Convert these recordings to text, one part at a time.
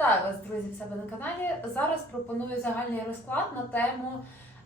Вітаю вас, друзі, в себе на каналі. Зараз пропоную загальний розклад на тему,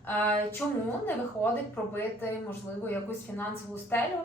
е, чому не виходить пробити, можливо, якусь фінансову стелю,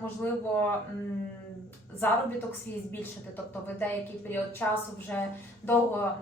можливо, заробіток свій збільшити. Тобто ви деякий період часу вже довго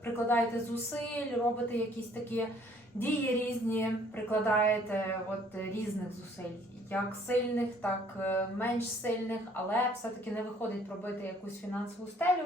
прикладаєте зусиль, робите якісь такі дії різні, прикладаєте от різних зусиль, як сильних, так е, менш сильних, але все-таки не виходить пробити якусь фінансову стелю.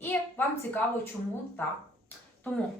І вам цікаво, чому так. Тому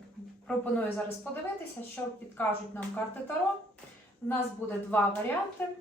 пропоную зараз подивитися, що підкажуть нам карти Таро. У нас буде два варіанти.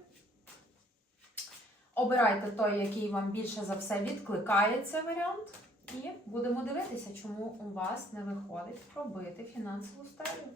Обирайте той, який вам більше за все відкликається варіант. І будемо дивитися, чому у вас не виходить пробити фінансову стелю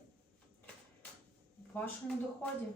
в вашому доході.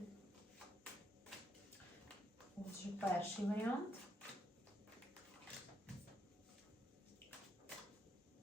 Отже, перший варіант.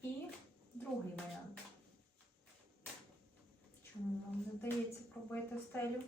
І другий варіант. Чому вам не вдається пробити стелю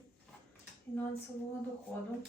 фінансового доходу?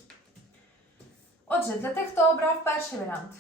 Отже, для тих, хто обрав перший варіант,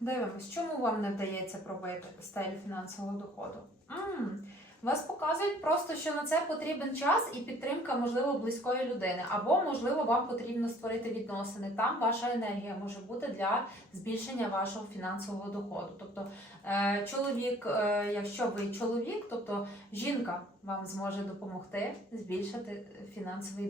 дивимось, чому вам не вдається пробити стелю фінансового доходу? м вас показують просто, що на це потрібен час і підтримка, можливо, близької людини. Або, можливо, вам потрібно створити відносини. Там ваша енергія може бути для збільшення вашого фінансового доходу. Тобто, е, чоловік, е, якщо ви чоловік, тобто жінка вам зможе допомогти збільшити фінансовий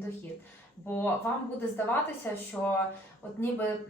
дохід. Бо вам буде здаватися, що от ніби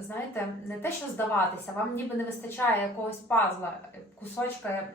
знаєте, не те, що здаватися, вам ніби не вистачає якогось пазла, кусочка,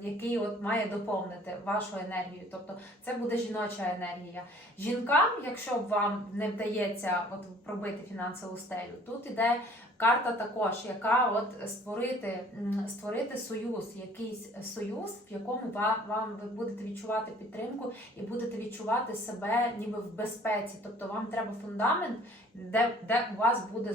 який от має доповнити вашу енергію. Тобто це буде жіноча енергія. Жінкам, якщо вам не вдається от пробити фінансову стелю, тут іде карта також, яка от створити, створити союз, якийсь союз, в якому вам, вам ви будете відчувати підтримку і будете відчувати себе ніби в безпеці. Тобто вам треба фундамент, де, де у вас буде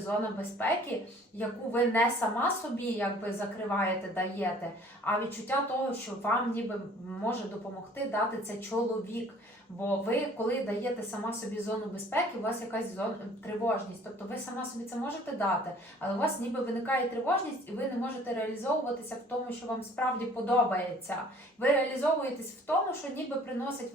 зона безпеки, яку ви не сама собі якби закриваєте, даєте, а відчуття того, що вам ніби може допомогти дати це чоловік. Бо ви, коли даєте сама собі зону безпеки, у вас якась зона тривожність. Тобто ви сама собі це можете дати, але у вас ніби виникає тривожність, і ви не можете реалізовуватися в тому, що вам справді подобається. Ви реалізовуєтесь в тому, що ніби приносить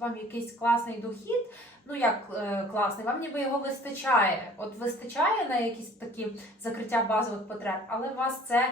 вам якийсь класний дохід. Ну як е, класний, вам ніби його вистачає. От вистачає на якісь такі закриття базових потреб, але у вас це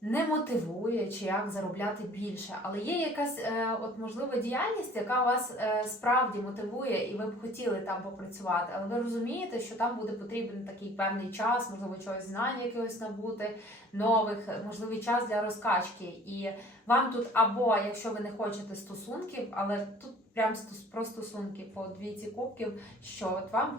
не мотивує чи як заробляти більше, але є якась е, от можливо діяльність, яка вас е, справді мотивує, і ви б хотіли там попрацювати. Але ви розумієте, що там буде потрібен такий певний час, можливо, чогось знання якогось набути, нових, можливий час для розкачки. І вам тут або якщо ви не хочете стосунків, але тут прям про стосунки по двійці кубків, що от вам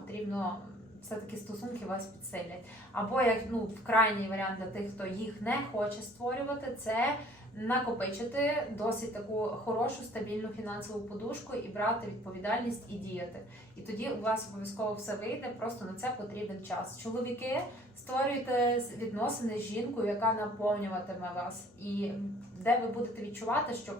потрібно. Все-таки стосунки вас підсилять. Або як ну крайній варіант для тих, хто їх не хоче створювати, це накопичити досить таку хорошу стабільну фінансову подушку і брати відповідальність і діяти. І тоді у вас обов'язково все вийде. Просто на це потрібен час. Чоловіки створюйте відносини з жінкою, яка наповнюватиме вас, і де ви будете відчувати, що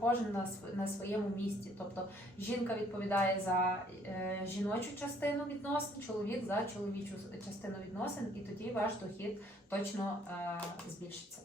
кожен на св- своєму місці. Тобто жінка відповідає за е, жіночу частину відносин, чоловік за чоловічу частину відносин, і тоді ваш дохід точно е, збільшиться.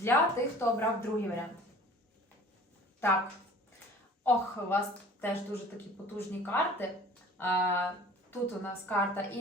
Для тих, хто обрав другий варіант. Так. Ох, у вас теж дуже такі потужні карти. А, Тут у нас карта і,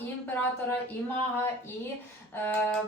імператора, і мага, і е,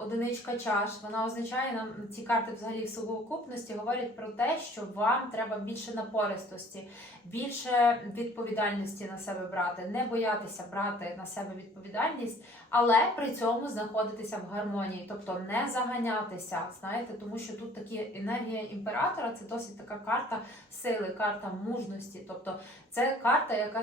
одиничка чаш. Вона означає нам ці карти взагалі в совокупності говорять про те, що вам треба більше напористості, більше відповідальності на себе брати, не боятися брати на себе відповідальність, але при цьому знаходитися в гармонії, тобто не заганятися. Знаєте, тому що тут такі енергія імператора це досить така карта сили, карта мужності. Тобто це карта, яка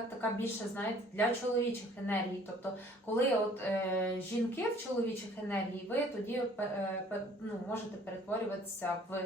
така більше знаєте для чоловічих енергій. Тобто, коли от е, жінки в чоловічих енергій, ви тоді е, ну, можете перетворюватися в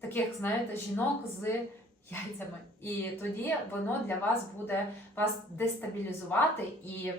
таких, знаєте, жінок з яйцями. І тоді воно для вас буде вас дестабілізувати і.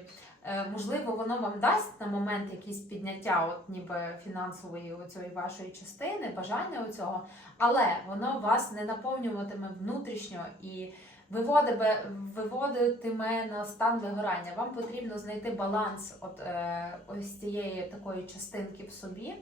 е, Можливо, воно вам дасть на момент якісь підняття, от ніби фінансової оцієї вашої частини, бажання оцього, але воно вас не наповнюватиме внутрішньо і виводитиме на стан вигорання. Вам потрібно знайти баланс от, е, ось цієї такої частинки в собі,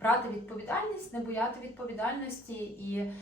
брати відповідальність, не бояти відповідальності і е,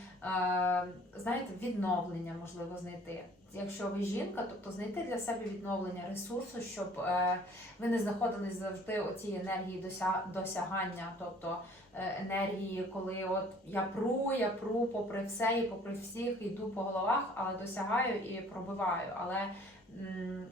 знаєте, відновлення можливо знайти. Якщо ви жінка, тобто знайти для себе відновлення ресурсу, щоб е, ви не знаходились завжди у цій енергії дося, досягання, тобто е, енергії, коли от я пру, я пру попри все і попри всіх, йду по головах, але досягаю і пробиваю. Але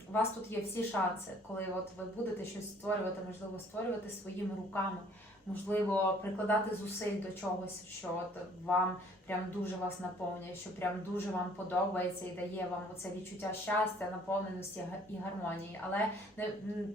у вас тут є всі шанси, коли от ви будете щось створювати, можливо, створювати своїми руками, можливо, прикладати зусиль до чогось, що от вам прям дуже вас наповнює, що прям дуже вам подобається і дає вам оце відчуття щастя, наповненості і гармонії. Але не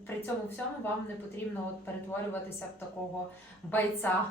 при цьому всьому вам не потрібно от перетворюватися в такого бойця,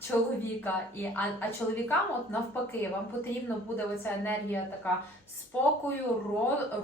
чоловіка. І а, а чоловікам, от навпаки, вам потрібно буде оця енергія така спокою,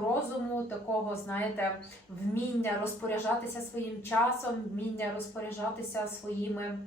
розуму, такого, знаєте, вміння розпоряджатися своїм часом, вміння розпоряджатися своїми.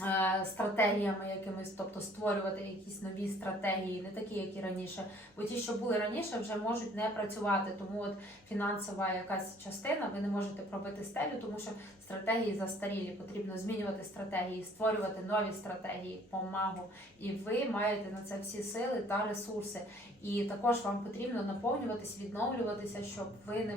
Е, Стратегіями якимись, тобто створювати якісь нові стратегії, не такі, як і раніше. Бо ті, що були раніше, вже можуть не працювати. Тому от фінансова якась частина, ви не можете пробити стелю, тому що стратегії застарілі. Потрібно змінювати стратегії, створювати нові стратегії, помагу. І ви маєте на це всі сили та ресурси. І також вам потрібно наповнюватись, відновлюватися, щоб ви не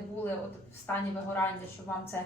були от в стані вигорання, щоб вам це.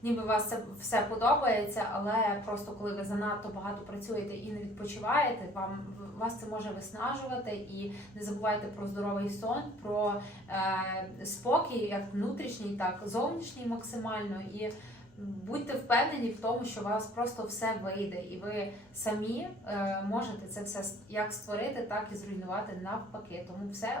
Ніби вас це все подобається, але просто коли ви занадто багато працюєте і не відпочиваєте, вам вас це може виснажувати. І не забувайте про здоровий сон, про е, спокій, як внутрішній, так зовнішній максимально. І будьте впевнені в тому, що у вас просто все вийде, і ви самі е, можете це все як створити, так і зруйнувати навпаки. Тому все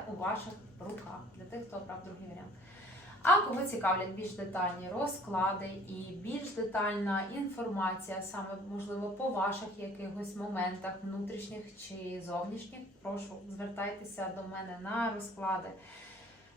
у ваших руках для тих, хто обрав другий варіант. А кого цікавлять більш детальні розклади і більш детальна інформація, саме можливо по ваших якихось моментах, внутрішніх чи зовнішніх, прошу звертайтеся до мене на розклади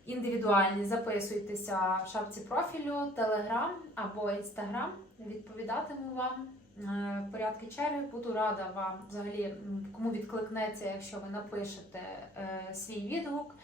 індивідуальні. Записуйтеся в шапці профілю, Телеграм або Інстаграм. Відповідатиму вам. е, Порядки черги буду рада вам взагалі, кому відкликнеться, якщо ви напишете е, свій відгук.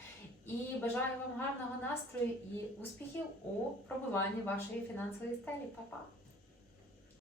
І бажаю вам гарного настрою і успіхів у пробиванні вашої фінансової стелі. Па-па!